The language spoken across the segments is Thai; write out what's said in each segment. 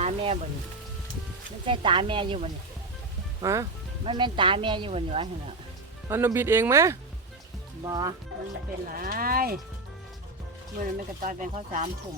าแม่บ่นมันใช่ตาแม่อยู่บ่นฮะมันเป็นตาแม่อยู่บ่นวะเหรอมันนบิดเองไหมบ่มันเป็นไรเมื่อนั้นมันก็ตายเป็นข้าวสามผุ่ม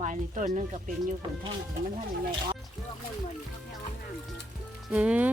บานนี้ต้นนึงก็เป็นอยู่ขุนท่องมันท่านยังไงอ๋อเรื่องมุ่นมันเขาแค่ว่าน้ำ อืม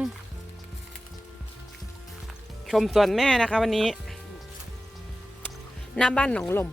ชมสวนแม่นะคะวันนี้ หน้าบ้านหนองลม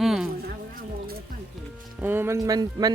อืม อ๋อมันมันมัน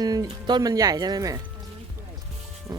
ต้นมันใหญ่ใช่ไหมแม่อ๋อ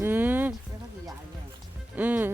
อืมอืม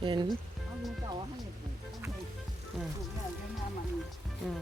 เห็นอืมอืม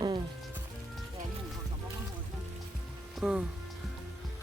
อืมอืม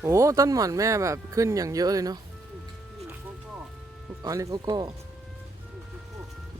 โอ้ต้นหม่อนแม่แบบขึ้นอย่างเยอะเลยเนาะ อ๋อนี่โกโก้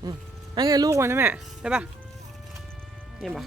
อืมนั่นไงลูกมันนะแม่ใช่ปะเนี่ยปะ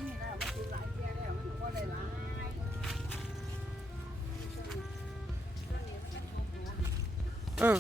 เออ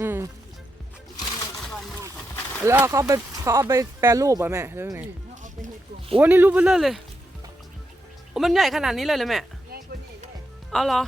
อืมแล้วเขาไปเขาเอาไปแปรรูปเหรอะแม่เรื่องไงโอ้นี่รูปเบลเลอร์เลยโอ้มันใหญ่ขนาดนี้เลยเลยแม่เอาเหรอ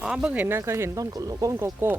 อ๋อเพิ่งเห็นนะเคยเห็นต้นโก้โก้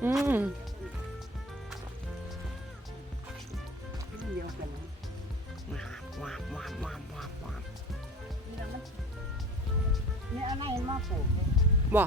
โก้อืมวาบวาบวาบวาบวาบเนี่ยอะไรมาปลูกบ่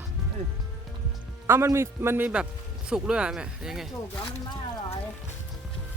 เอามันมีมันมีแบบสุกด้วยอะแม่ยังไงปลูกแล้วมันไม่อร่อย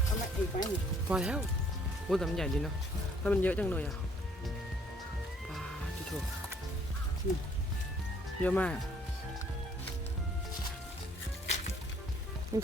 เอามาอีกไหมพอแล้วโอ้แต่มันใหญ่ดีเนาะแล้วมันเยอะจังเลยอะปลาจุโถเยอะมาก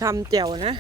ทำแจ่วนะ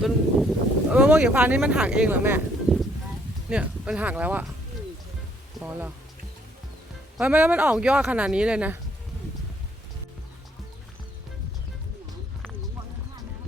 ต้นมะม่วงหิมพานต์นี่มันหักเองเหรอแม่ เนี่ย มันหักแล้วอะอ๋อเหรอเฮ้ยไม่แล้วมันออกยอดขนาดนี้เลยนะ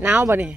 หนาวปะนี่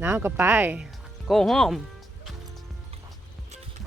หนาวก็ไปโกห้อม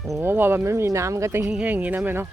โอ้พอมันไม่มีน้ำมันก็จะแห้งๆอย่างนี้นะแม่เนาะ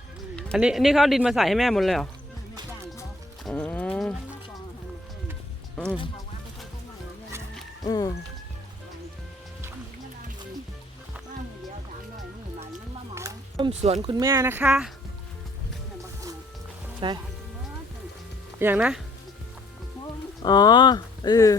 อันนี้อันนี้เขาเอาดินมาใส่ให้แม่หมดเลยเหรออืมไม่มาก่อนทำเพื่อนอืมบอกว่าไม่ใช่พวกมันเนี่ยนะบ้านเดียวสามหน่อยนี่หลานมันมาเหมาต้มสวนคุณแม่นะคะอยใช่อย่างนะอ้ยอ๋อเออ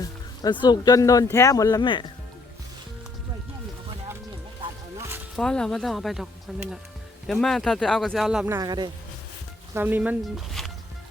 มันสุกจนโดนแท้หมดแล้วแม่ เพราะเราไม่ต้องเอาไปดอกมันเป็นละเดี๋ยวแม่ถ้าจะเอาก็จะเอาลำหนาก็ได้ลำนี้มัน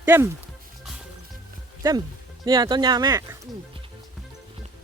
เจ็มเจ็มเนี่ยต้นยาแม่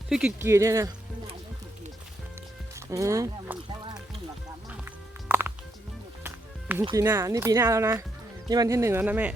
ที่กีกีเนี่ยนะอืมปีหน้า นี่ปีหน้าแล้วนะ นี่วันที่หนึ่งแล้วนะแม่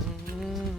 อืม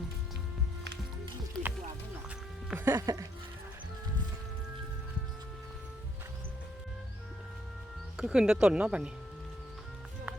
ยี่สิบกว่าเท่าไหร่ก็ขึ้นแตะต้นเนาะป่ะนี่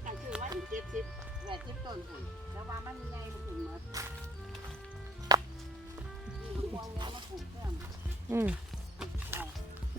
แต่ชื่อว่าเจ็ดสิบแปดสิบต้นคุณแต่ว่ามันใหญ่กว่าคุณหมดนี่มองแล้วมาปลูกเพิ่มอืม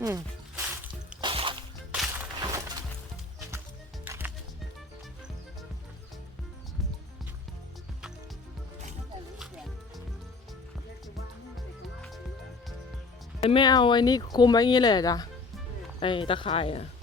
อืมไอ้แม่เอาไอ้นี่คุมไว้อย่างงี้เลยเหรอจ้ะไอ้ตะข่ายอะ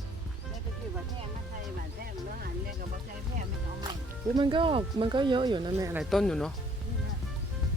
องให้อุ๊ยมันก็มันก็เยอะอยู่นะแม่หลายต้นอยู่เนาะนี่นะ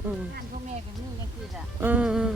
อืมท่านพ่อแม่ก็นี่ยังคืออะอืมอืม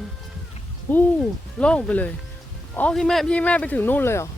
อู้โล่งไปเลย อ๋อพี่แม่พี่แม่ไปถึงนู่นเลยเหรอ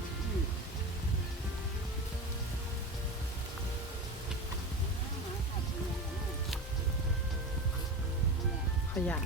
ขยะ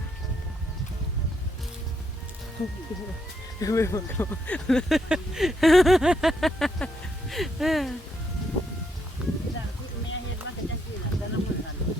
ไม่บอกเขา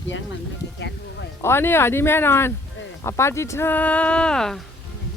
สียงมันไม่ได้แขนดูไว้อ๋อนี่เหรอที่แม่นอนเอออ๋อปาจิเธอ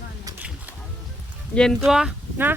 นอนมันเป็นสายเย็นตัวนะ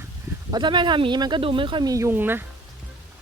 อ๋อถ้าแม่ทำอย่างนี้มันก็ดูไม่ค่อยมียุงนะ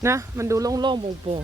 นะมันดูโล่งๆโปร่ง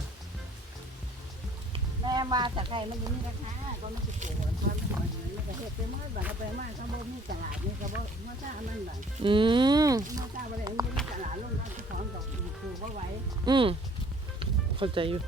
แม่ว่าแต่ใครมันอยู่นี่ราคาก็ไม่สิปลูกเพราะมันมันไม่ได้เห็ดไปเมื่อบัดเอาไปมาเขาบ่มีตลาดนี่ก็บ่มาจ้าอันนั้นบัดอืมมาจ้าบ่ได้มันบ่มีตลาดลงมาของดอกคือบ่ไหว อืมเข้าใจอยู่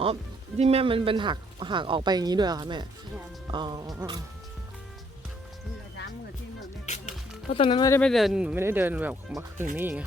อ๋อที่แม่มันเป็นหักหักออกไปอย่างนี้ด้วยเหรอคะแม่เนี่ยอ๋อมีละสามมื้อที่มื้อแม่ก็บ่มีเพราะตอนนั้นไม่ได้ไปเดินไม่ได้เดินแบบมาถึงนี่ไง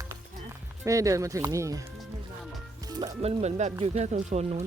ไม่ได้เดินมาถึงนี่ไงไม่มาบอกแบบมันเหมือนแบบอยู่แค่โซนๆนู้น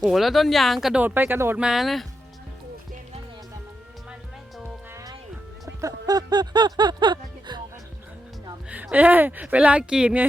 โอ้แล้วต้นยางกระโดดไปกระโดดมานะปลูกเต็มนั่นแหละแต่มันมันไม่โตไงมันไม่โต เป็นหน่อมเอ้ยเวลากรีดไง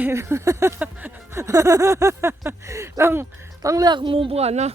ต้องต้องเลือกมุมก่อนเนาะ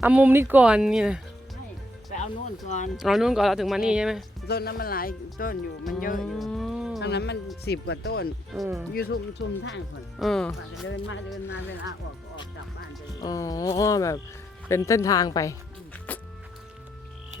เอามุมนี้ก่อนนี่นะไม่ไปเอาโน่นก่อนเอานู่นก่อนเราถึงมานี่ใช่ไหมต้นนั้นมันหลายต้นอยู่มันเยอะอยู่ทางนั้นมันสิบกว่าต้นเอออยู่ซุมซุมทางคนเออว่าจะเดินมาเดินมาเวลาออกก็ออกจากบ้านไปเลยอ๋อแบบเป็นเส้นทางไป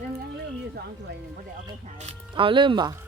ยังยังลืมอยู่สองถ้วยเนี่ยพอได้เอาไปขายเอาเริ่มบ่ลื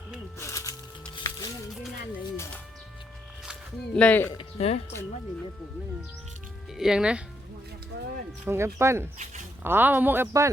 เลยฮะเปิดว่าดินไม่ปลูกไม่ได้อย่างนะหัวแอปเปิ้ลมะม่วงแอปเปิ้ลอ๋อมะม่วงแอปเปิ้ล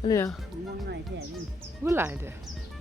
อะไรอะม่วงหน่อยแค่นี้พูดหลายเด้อ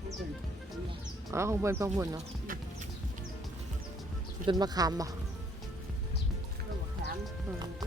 ไม่เป็นอ๋อของเพิ่นของเพิ่นเนาะเป็นมะขามป่ะต้นมะขาม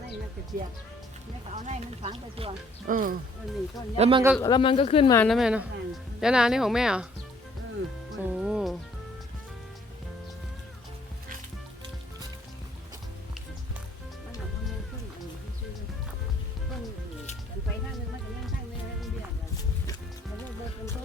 ในมันกระเจี๊ยบแล้วก็เอาในมันฝังไปตัวเออเออหนึ่งต้นแล้วมันก็แล้วมันก็ขึ้นมานะแม่เนาะยางยานานี่ของแม่เหรอเออโอ้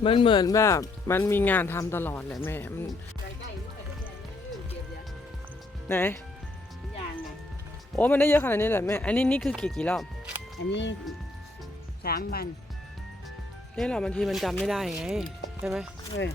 มันเหมือนแบบมันมีงานทำตลอดแหละแม่มันใกล้ๆมันก็จะเก็บเยอะไหนยางไงโอ้มันได้เยอะขนาดนี้แหละแม่ อันนี้นี่คือกี่กี่รอบ อันนี้สามวันนี่เราบางทีมันจำไม่ได้ไงใช่ไหมเอ้ย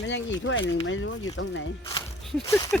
มันยังอีกถ้วยหนึ่งไม่รู้อยู่ตรงไหน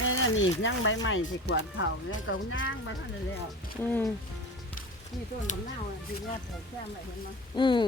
แม่น่ะนี่ย่างใบใหม่สิขวดเข่าแล้วก็ย่างมาเท่านั้นแล้วอืมนี่ต้นมะนาวอะที่แม่ปลูกแค่ไหนเห็นไหมอืม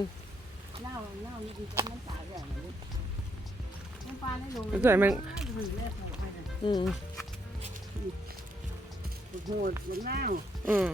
เน่าเน่านี่คือต้นมันตายอย่างนี้มันปลาในลงสวยมันมันแม่ปลูกอืมปลูกโหดปลูกเน่าอืม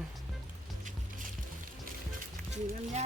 ปลูกลำไย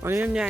อันนี้ลำไย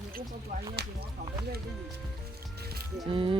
มีอุปกรณ์เนี่ยที่หัวเขาไปเรื่อยด้วยอืม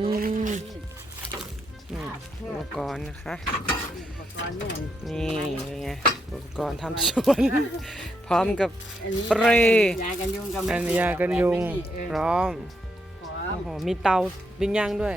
นะคะอุปกรณ์เนี่ยนี่เป็นไงอุปกรณ์ทำสวน พร้อมกับอันนี้สเปรย์ยากันยุงกับอันยากันยุงเออพร้อมพร้อโอ้มโหมีเตาปิ้งย่างด้วย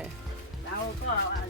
เราก็อัน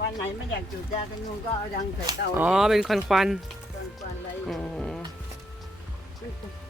วันไหนไม่อยากจุดยากันยุงก็เอาดังใส่เตาอ๋อเป็นควันควันตอนกวนอะไรๆอ๋อ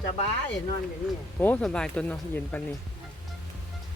สบายนอนอย่างนี้โอ้สบายตัวเนาะเย็นปันนี้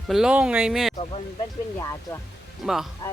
มันโล่งไงแม่ก็มันเป็นเป็นยาตัวบ่ไอ้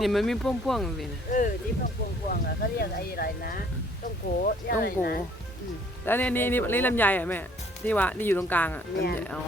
นี่มันมีพ่วงๆสินะเออที่พวงพวงพวงๆอะเขาเรียกไอ้อะไรนะต้องโกยาต้อะองไรโกนะอืม แล้วเนี่ยนี่นี่นี่ลำไยอะแม่ที่ว่านี่อยู่ตรงกลางอะเนี่ยลำไยอ๋อ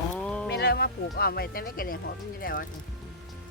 ไม่เลยว่าปลูกอ้อมไว้แต่ไม่กระเด็นหอมนี่แล้วอะ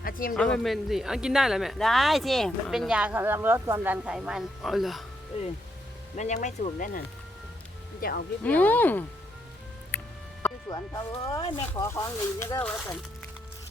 อาชิมเอาดูเป็นเป็นสิเอากินได้เหรอแม่ได้สิมันเป็นยาสำหรับลดความดันไขมันอ๋อเหรอเออมันยังไม่สูบได้น่ะมันจะออกเปรี้อืยวมๆที่สวนเขาเอ้ยแม่ขอของดีนี่เด้อว่าสัน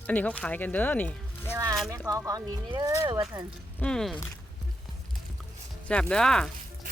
อันนี้เขาขายกันเด้อนี่ แม่ว่าแม่ขอของดีนี่เด้อว่าสันอืมแซ่บเด้อ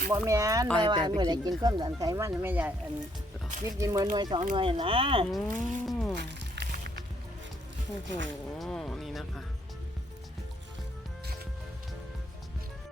บ่แม่นเอาแม่ให้ว่าแต่ไปเมื่อไหรกิกินนข้าวดันไขมันแม่อยากอันนิดกินมือหน่วยสองหน่วยนะอืมโอ้โห นี่นะคะ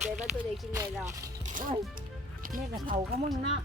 เจ๊ว่าตัวเด็กกินไงเราโอ้ยแม่กับเขาก็มึงนะ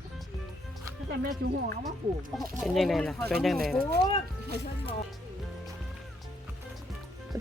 แต่แม่ชูหัวเอามาปลูกเป็นยังไงล่ะเป็นยังไงล่ะปลูกให้ฉันบอก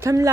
ทำไร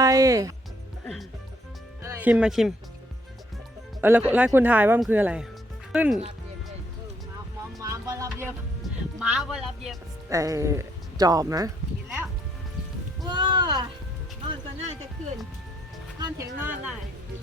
อะไร ชิมมาชิมเออแล้วแล้วให้คุณทายว่ามันคืออะไร ขึ้นรับเย็นเลยเออหมาหมาหมาบ่รับเย็นหมาบ่รับเย็นไอ้จอบนะกินแล้วว้านอนก็น่าจะขึ้นนอนเถียงนอนน่ะ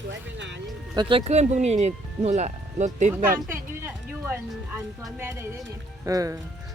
สวยไปหนายิ่งแต่จะขึ้นพรุ่งนี้นี่นู่นละรถติดแบบกางเต็นท์อยู่เนี่ยอยู่อันอันสวนแม่ได้ด้วยนี่เออ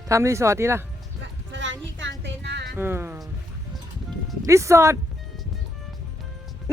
ทำรีสอร์ทที่ล่ะสถานที่กลางเต็นท์นะเออรีสอร์ท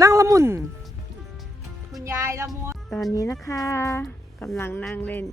นั่งละมุน คุณยายละมุน ตอนนี้นะคะกำลังนั่งเล่น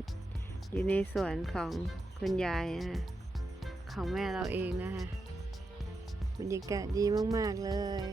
อยู่ในสวนของคุณยายนะคะของแม่เราเองนะคะบรรยากาศดีมากๆเลย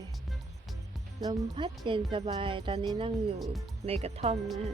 ลมพัดเย็นสบายตอนนี้นั่งอยู่ในกระท่อมนะ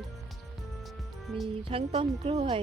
มีทั้งต้นกล้วย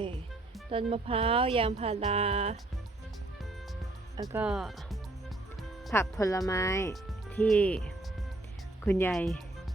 ต้นมะพร้าวยางพาราแล้วก็ผักผลไม้ที่ คุณยาย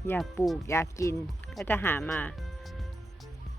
อยากปลูกอยากกินก็จะหามา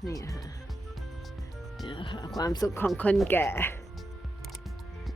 นี่ค่ะค่ะความสุขของคนแก่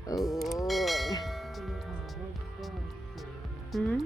โอ้ยหืม